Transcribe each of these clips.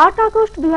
আট আগস্ট দুই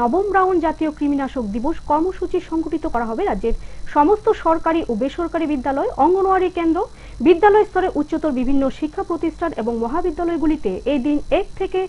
নবম রাউন্ড জাতীয় কৃমিনাশক দিবস কর্মসূচি সংগঠিত করা হবে রাজ্যের সমস্ত সরকারি ও বেসরকারি বিদ্যালয়, অঙ্গনওয়াড়ি কেন্দ্র, বিদ্যালয় স্তরে উচ্চতর বিভিন্ন শিক্ষা প্রতিষ্ঠান এবং মহাবিদ্যালয়গুলিতে এই দিন এক থেকে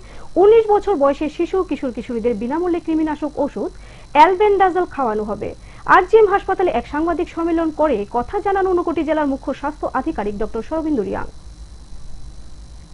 উনিশ বছর বয়সের শিশু, কিশোর, কিশোরীদের বিনামূল্যে কৃমিনাশক ওষুধ, অ্যালবেন্ডাজল খাওয়ানো হবে। আরজিএম হাসপাতালে এক সাংবাদিক সম্মেলন করে কথা জানান ঊনকোটি জেলার মুখ্য স্বাস্থ্য আধিকারিক ডক্টর সরবিন্দু রিয়াং।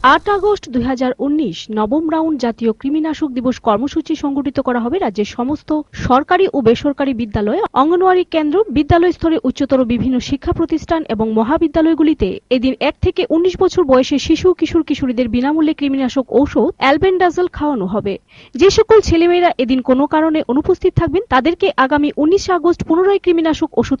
আট আগস্ট দুই হাজার উনিশ নবম রাউন্ড জাতীয় কৃমিনাশক দিবস কর্মসূচি সংগঠিত করা হবে রাজ্যের সমস্ত সরকারি ও বেসরকারি বিদ্যালয়। অঙ্গনওয়াড়ি কেন্দ্র, বিদ্যালয় স্তরে উচ্চতর বিভিন্ন শিক্ষা প্রতিষ্ঠান এবং মহাবিদ্যালয়গুলিতে এদিন এক থেকে উনিশ বছর বয়সের শিশু, কিশোর, কিশোরীদের বিনামূল্যে কৃমিনাশক ঔষধ, অ্যালবেন্ডাজল খাওয়ানো হবে। যে সকল ছেলেমেয়েরা এদিন কোনো কারণে অনুপস্থিত থাকবেন, তাদেরকে আগামী উনিশ আগস্ট পুনরায় কৃমিনাশক ওষুধ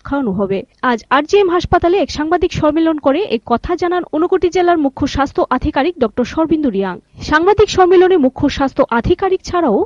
খাওয়ানো হবে। আজ আরজিএম হাসপাতালে এক সাংবাদিক সম্মেলন করে এক কথা জানান ঊনকোটি জেলার মুখ্য স্বাস্থ্য আধিকারিক ডক্টর সর্বিন্দু রিয়াং। সাংবাদিক সম্মেলনে মুখ্য স্বাস্থ্য আধিকারিক ছাড়াও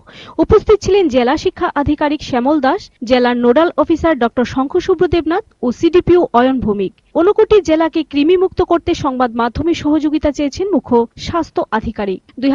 উপস্থিত ছিলেন জেলা শিক্ষা আধিকারিক শ্যামল দাস, জেলার nodal officer doctor Shankar Shubhra Debnath ও সিডিপিও অয়ন ভৌমিক। ঊনকোটি জেলাকে কৃমিমুক্ত করতে সংবাদ মাধ্যমে সহযোগিতা চেয়েছেন মুখ্য স্বাস্থ্য আধিকারিক। দুই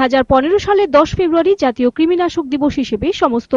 সালের দশ ফেব্রুয়ারি জাতীয় কৃমিনাশক দিবস হিসেবে সমস্ত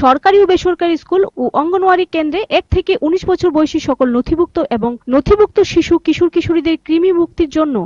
সরকারি ও বেসরকারি স্কুল ও অঙ্গনওয়াড়ি কেন্দ্রে এক থেকে উনিশ বছর বয়সী সকল নথিভুক্ত এবং নথিভুক্ত শিশু, কিশোর, কিশোরীদের কৃমি মুক্তির জন্য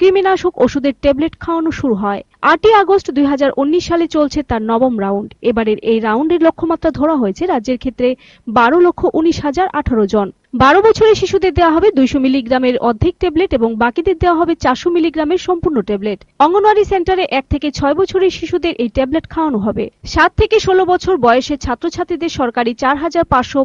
কৃমিনাশক ওষুধের ট্যাবলেট খাওয়ানো শুরু হয়। আটই আগস্ট দুই হাজার উনিশ সালে চলছে তার নবম রাউন্ড। এবারের এই রাউন্ডের লক্ষ্যমাত্রা ধরা হয়েছে রাজ্যের ক্ষেত্রে বারো লক্ষ উনিশ হাজার আঠারো জন। বারো বছরের শিশুদের দেওয়া হবে দুইশো মিলিগ্রামের অর্ধেক ট্যাবলেট এবং বাকিদের দেওয়া হবে চারশো মিলিগ্রামের সম্পূর্ণ ট্যাবলেট। অঙ্গনওয়াড়ি সেন্টারে এক থেকে ছয় বছরের শিশুদের এই ট্যাবলেট খাওয়ানো হবে। সাত থেকে ষোলো বছর বয়সের ছাত্রছাত্রীদের সরকারি চার হাজার পাঁচশো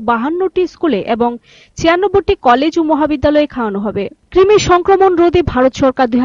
বাহান্নটি স্কুলে এবং ছিয়ানব্বইটি কলেজ ও মহাবিদ্যালয়ে খাওয়ানো হবে। কৃমি সংক্রমণ রোধে ভারত সরকার দুই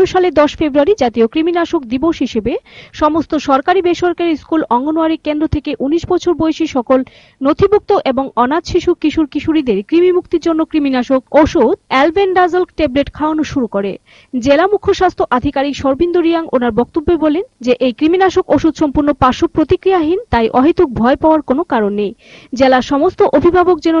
সালের দশ ফেব্রুয়ারি জাতীয় কৃমিনাশক দিবস হিসেবে সমস্ত সরকারি বেসরকারি স্কুল, অঙ্গনওয়াড়ি কেন্দ্র থেকে উনিশ বছর বয়সী সকল নথিভুক্ত এবং অনাথ শিশু, কিশোর, কিশোরীদের কৃমি মুক্তির জন্য কৃমিনাশক, ওষুধ, অ্যালবেন্ডাজল ট্যাবলেট খাওয়ানো শুরু করে। জেলা মুখ্য স্বাস্থ্য আধিকারিক সরবিন্দু রিয়াং ওনার বক্তব্যে বলেন যে, এই কৃমিনাশক ওষুধ সম্পূর্ণ পার্শ্ব প্রতিক্রিয়াহীন, তাই অহেতুক ভয় পাওয়ার কোনো কারণ নেই। জেলার সমস্ত অভিভাবক যেন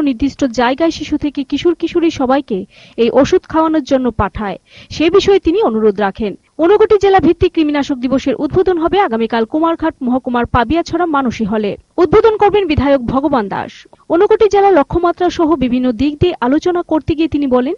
নির্দিষ্ট জায়গায় শিশু থেকে কিশোর কিশোরী সবাইকে এই ওষুধ খাওয়ানোর জন্য পাঠায়। সে বিষয়ে তিনি অনুরোধ রাখেন। ঊনকোটি জেলা ভিত্তিক কৃমিনাশক দিবসের উদ্বোধন হবে আগামীকাল কুমারঘাট মহকুমার পাবিয়াছড়া মানসী হলে। উদ্বোধন করবেন বিধায়ক ভগবান দাস। ঊনকোটি জেলার লক্ষ্যমাত্রা সহ বিভিন্ন দিক দিয়ে আলোচনা করতে গিয়ে তিনি বলেন,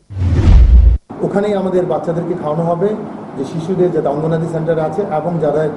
ওখানেই আমাদের বাচ্চাদেরকে খাওয়ানো হবে, যে শিশুদের যারা অঙ্গনাদি সেন্টারে আছে এবং যাদের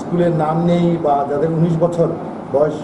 স্কুলের নাম নেই বা যাদের উনিশ বছর বয়স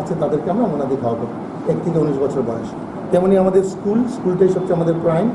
আছে তাদেরকে আমরা অঙ্গনাদি খাওয়াবো। এক থেকে উনিশ বছর বয়স। তেমনি আমাদের স্কুল, স্কুলটাই সবচেয়ে আমাদের প্রাইম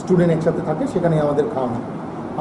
স্টুডেন্ট একসাথে থাকে সেখানেই আমাদের খাওয়ানো।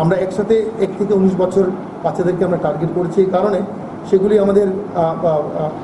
আমরা একসাথে এক থেকে উনিশ বছর বাচ্চাদেরকে আমরা টার্গেট করেছি এই কারণে। সেগুলি আমাদের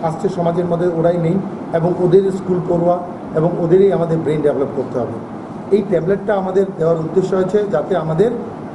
আসছে সমাজের মধ্যে, ওরাই নেই এবং ওদের স্কুল পড়ুয়া এবং ওদেরই আমাদের ব্রেন ডেভেলপ করতে হবে। এই ট্যাবলেটটা আমাদের দেওয়ার উদ্দেশ্য হয়েছে যাতে আমাদের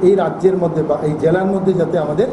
এই রাজ্যের মধ্যে বা এই জেলার মধ্যে যাতে আমাদের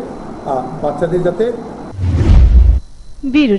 বাচ্চাদের যাতে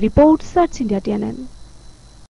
রিপোর্ট, সার্চ ইন্ডিয়া